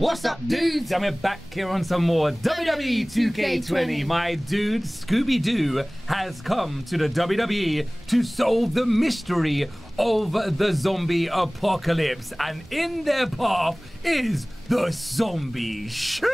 What's up, dudes? And we're back here on some more WWE 2K20. My dude, Scooby Doo, has come to the WWE to solve the mystery of the zombie apocalypse. And in their path is the zombie shield.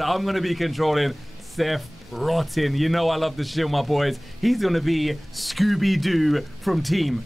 I'm going to be controlling Seth Rollins. You know I love the shield, my boys. He's going to be Scooby Doo from Team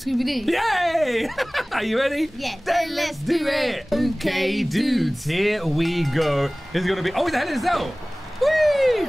Scooby Doo. Yay! Are you ready? Yes. Then let's do it. Okay, dudes, here we go. It's gonna be. Oh, that is out. Whee!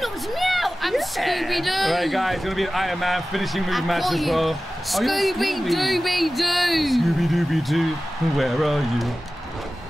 Oh, it's me out. I'm Scooby Doo. All right, guys, it's gonna be an Iron Man finishing move I match as well. Scooby Dooby Doo. Scooby Dooby Doo, where are you?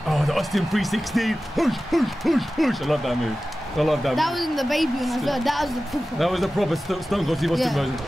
Oh, the Austin 316. Push, push, push, push. I love that move. I love that, That move. was in the baby one as well. That was the proper. that was the proper Sto- Stone Cold Steve Austin Yeah. version.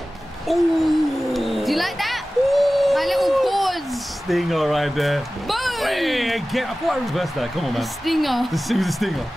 Ooh. Do you like that? My little paws. Stinger right there. Boom. Hey, get, I thought I reversed that. Come on, man. Stinger. The, it was a stinger.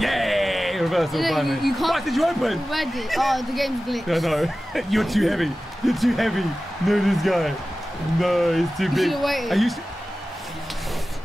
Yay! Reversal You know, finally. you- you can't- What did you open? Ready? Oh, the game's glitched. No, no. You're too heavy. You're too heavy. No, this guy. No, he's too big. waited. Are you?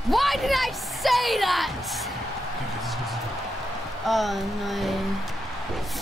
Why did I say that? Oh no.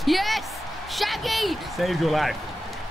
Yes, Shaggy. Saved your life.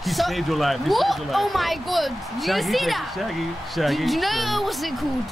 He So- saved your life. He What? your life. Oh my God! Did Shaggy, you see that? Shaggy, Shaggy. do you know Shaggy. what's it called?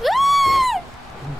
Ah! Oh,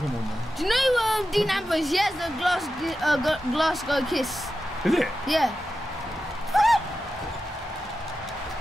Come on, man. Do you know um, Dean Ambrose? He has the glass, uh, Gl- Glasgow kiss. Is it? Yeah.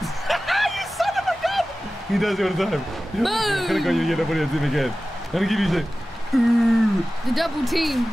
you son of a gun! He does it all the time. Boom. gonna go, you're gonna do it again. I'm gonna give you shit. Ooh. The double team.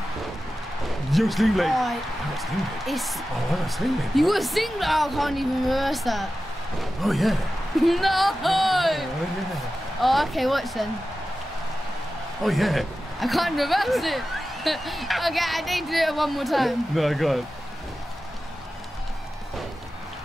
Yo, Sling Blade. Alright, I got Sling Blade. it's Oh, I got Sling Blade. you were sing. Oh, I can't even reverse that. Oh, yeah. no. Oh, yeah. Oh, okay. Watch then. Oh, yeah. I can't reverse it. okay, I need to do it one more time. No, I got it.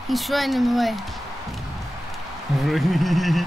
He's throwing him away.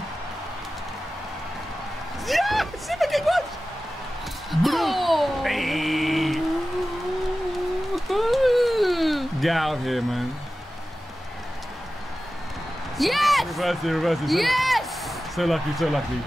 Get out of here, man. Yes. Reverse it, reverse it. So, Yes. so lucky, so lucky.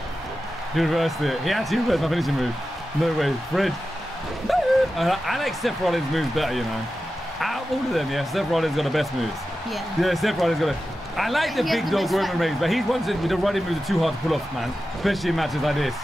He reversed it. He actually reversed my finishing move. No way. Fred. I, uh, I like Seth Rollins' moves better, you know. Out of all of them, yeah, Seth Rollins got the best moves. Yeah. Yeah, Seth Rollins got it. I like the He big dog best Roman. Reigns, but he's one with the running moves are too hard to pull off, man. Especially in matches like this.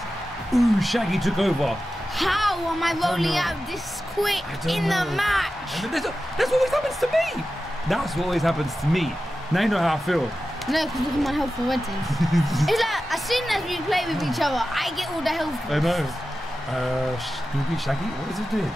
Ooh, Shaggy took over. How am I rolling know. out this quick in the match? That's, that's what always happens to me. That's what always happens to me. Now you know how I feel. No, because look at my health already. it's like as soon as we play with each other, I get all the health. I know. Uh, Scooby Shaggy, what is it doing?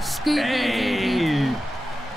Scoop. Hey!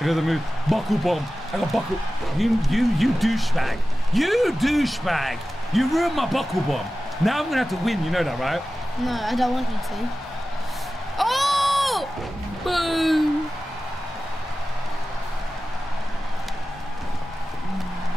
It doesn't move. Buckle bomb. I got buckle. You, you, you douchebag. You douchebag. You ruined my buckle bomb. Now I'm gonna have to win. You know that, right? No, I don't want you to. Oh! Boom!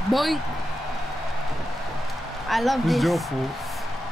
Boink! I love This this. is your fault.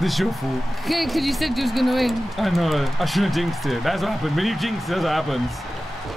This is your fault. Okay, because you said you was gonna win. I know. I shouldn't have jinxed it. That's what happened. When you jinx it, that's what happens.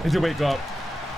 It's a wake up.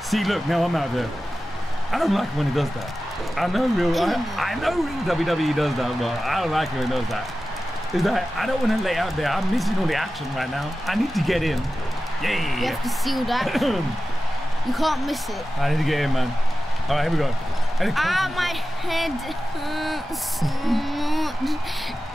See, look, now I'm out there. I don't like when he does that. I know real. I, I know real WWE does that, but I don't like it when he does that. It's like I don't want to lay out there. I'm missing all the action right now. I need to get in. You Yeah. have to seal that. you can't miss it. I need to get in, man. All right, here we go. Ah, my head hurts.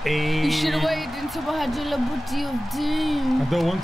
Hey. You should have waited until I had your body of doom. I don't want.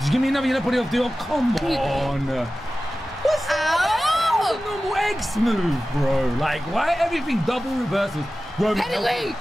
Just give me another yellow body of the. Oh, come on. What's Ow! normal X move, bro? Like, why everything double reversals? Roman Anyway!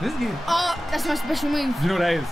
This game. Oh, that's my special move. Do you know what that is?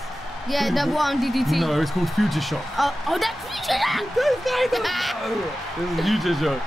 Yeah, double arm DDT. No, it's called Future Shock. Uh, oh, oh, that's future shock. This guy doesn't know. This is Future Shock.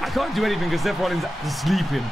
I can't do anything because Seth Rollins is sleeping.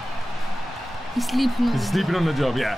He's sleeping on He's the sleeping job. on the job, yeah.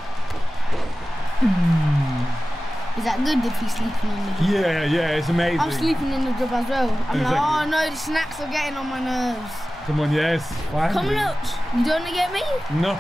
Is that good if he's sleeping on the job? Yeah, yeah, it's amazing. I'm sleeping on the job as well. I'm Exactly. like, oh no, the snacks are getting on my nerves. Come on, yes. Finally. Come out. You don't want to get me? No,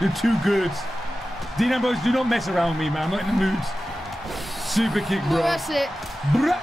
you're too good. Dean Ambrose, do not mess around with me, man. I'm not in the mood. Super kick, bro. That's it. Bruh.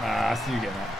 Ah, I see you getting that.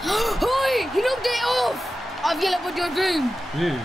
Oi! He knocked it off! I've yelled at your room. Yeah.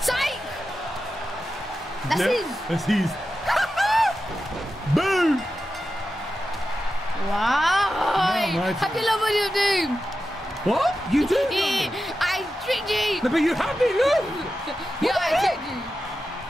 Psych! That's no, his. That's his. Why? Oh, no, my How turn. can nobody of doom? What? You did? I tricked you. No, but you had me, look! Yeah, I tricked you.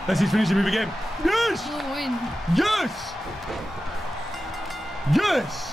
Let's see, finish the move again. Yes! You'll win. Yes! Yes!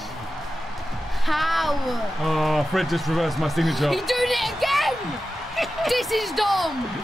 How? Oh, Fred just reversed my signature. He's doing it again. this is dumb.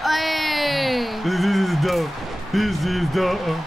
Hey. This, this is dumb. This is dumb.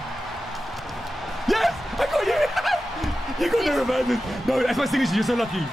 You! you got the reverses. No, that's my signature. You're so lucky.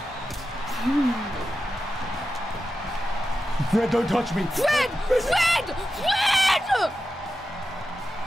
Fred, don't touch me. Fred! Fred! Fred!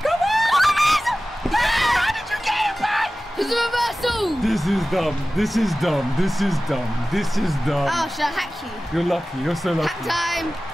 Come on! How did you get it back? It's a reversal. This is dumb. This is dumb. This is dumb. This is dumb. Oh, shall I hack you? You're lucky. You're so Hack lucky. time.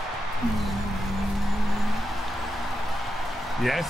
Yes.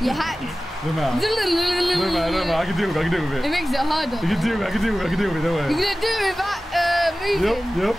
You. No matter. No matter. No matter. I can deal with it. I can deal with It it. makes it harder. I can deal with it. I can deal with it. I can deal with it. Don't You're worry. gonna do it without uh, moving. Yep. Yep.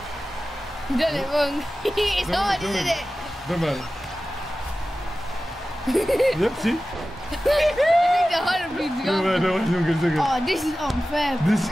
You done it wrong. it's Don't hard, isn't it. Don't matter. yep. See. It makes it harder for you to Don't worry. go. Don't worry. It's all good. It's all good. Oh, this is unfair. This.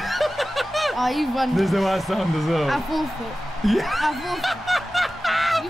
Oh, you've run. There's no I sound as I forfeit. Yeah. I forfeit.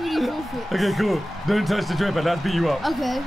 Forfeit. Okay. Cool. Don't touch the tripod. Let's beat you up. Okay.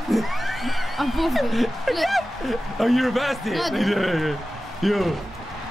I'm forfeit. Look, Oh, you reversed it. No. Yo.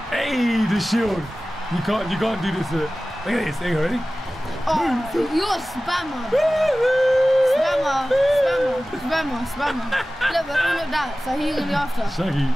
Hey, the shield. You can't. You can't do this. Uh, look at this. There you go. Ready? oh, you're a spammer. Spammer, spammer, spammer, spammer. Look, we're all looked out, so who you gonna be after? Shaggy.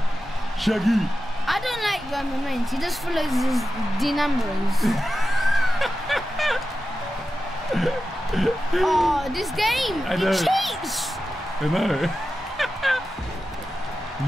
Shaggy. I don't like Roman Reigns. He just follows his Dean Ambrose. oh, this game! I know. cheats! I know.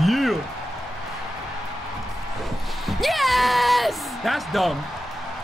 yeah. Yes! That's dumb.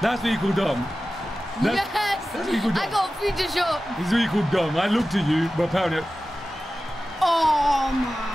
That's what you call dumb. That's, yes! that's what you call I got a future shot. It's what you call dumb. I looked at you, but apparently. Oh man.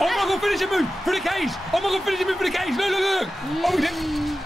Oh my god, finish your move for the cage! Oh my god, finish your move for the cage! Look, look, look! Oh, mm. then.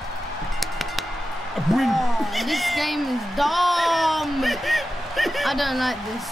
A win! Oh, this game is dumb. I don't like this.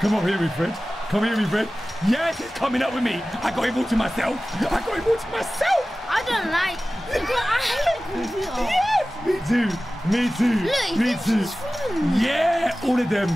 Come on here, me Fred. Come here, me Fred. Yes, he's coming up with me. I got him all to myself. I got him all to myself. I don't like. I hate the computer. Yes, me too. Me too. Look, me too. Yeah, all of them.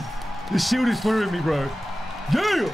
The shield is following me, bro. Yeah,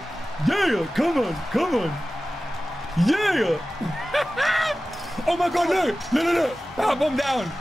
yeah. Come on, come on. Yeah. oh my God, look, look, look, look. Power bomb down. On the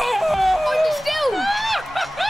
Oh! oh!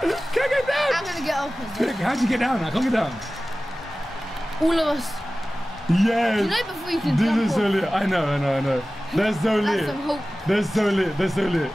Can't get down. I'm gonna get up. Look, How'd you get down? I can't get down. All of us. Yes. You know before you can this is so lit. I know, I know, I know. That's so lit. That's so lit. That's so lit.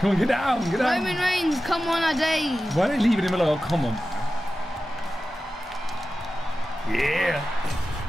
Come on, get down, get down. Roman Reigns, come on a day. Why are they leaving him alone? Come on. Yeah.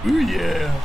Ooh, yeah.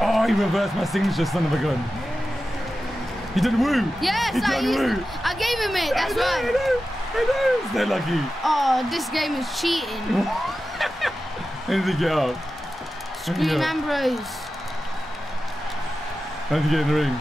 Oh, he reversed my signature, son of a gun. He did woo. Yes, he I, used, woo. I gave him it. I That's I right. know, I know. They're lucky. Oh, this game is cheating. I need to get out. Dean Yeah. Ambrose. I need to get in the ring.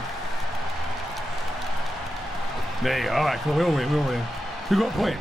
There you go. All right, cool. We'll win. We'll win. We got a point.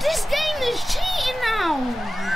This game is cheating now.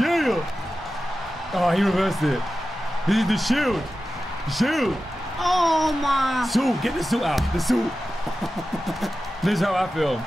Yeah. Oh, he reversed it. This is the shield. Shield. Oh my. Suit. Get the suit out. The suit. this is how I feel.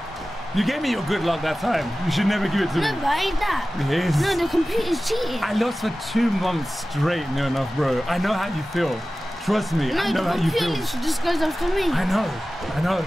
You gave me your good luck that time. You should never give it to No, me. but ain't that? Yes. No, the computer's cheating. I lost for two months straight, near enough, bro. I know how you feel. Trust me, I know No, how the you computer feel. just goes after me. I know. I know.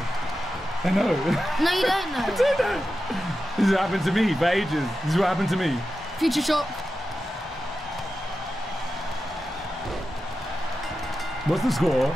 I know. No, you don't know. I know. This has happened to me for ages. This is what happened to me. Future shock. What's the score?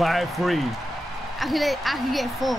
5-3. I could, I could get four.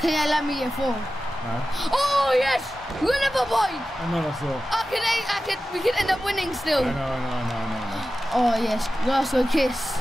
Can you let me get four? Huh? Oh yes, another point. I know that's all. I could, I could, we could end up winning still. I know, I know, I know, I know, Oh yes, Glasgow kiss.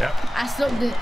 Yep. I stopped it.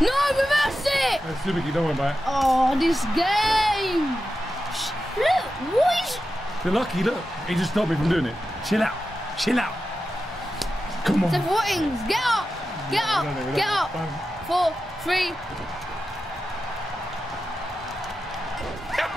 No, reverse it! That's super key, don't worry about it. Oh, this game! What. You're lucky, look. He just stopped me from doing it. Chill out. Chill out. Come on. So footings, get up, get up, No, no, no, get up. Four, three.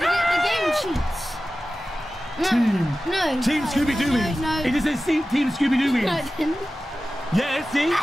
The, the game cheats. No, Team. no. Team no, Scooby Doo no, wins. No, It just says Team Scooby Doo no, it didn't. Yeah, see?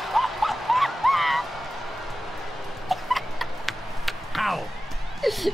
Ow.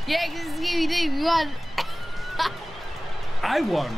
Yeah, because Scooby Doo, we won. I won.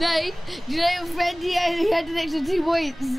No, you know your friend he had, had an extra two points.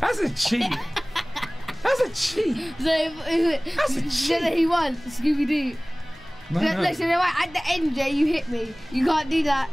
That's a cheat. That's a cheat. So, That's a cheat. he won, Scooby Doo. No, No, so at the end, Jay, you hit me. You can't do that.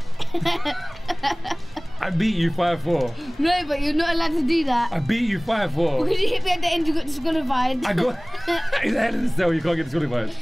I beat you 5-4. no, but you're not allowed to do that. I beat you 5-4. Because you hit me at the end, you got disqualified. I got... it's a Hell in the Cell. You can't get disqualified.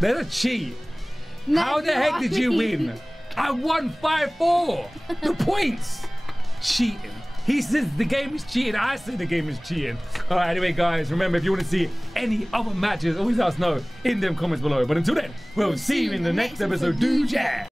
That's a cheat. No, How the heck did you win? I won 5-4. The points. Cheating. He says the game is cheating. I say the game is cheating. All right, anyway, guys, remember, if you want to see any other matches, always let us know in them comments below. But until then, we'll see you in the next episode. Do jazz.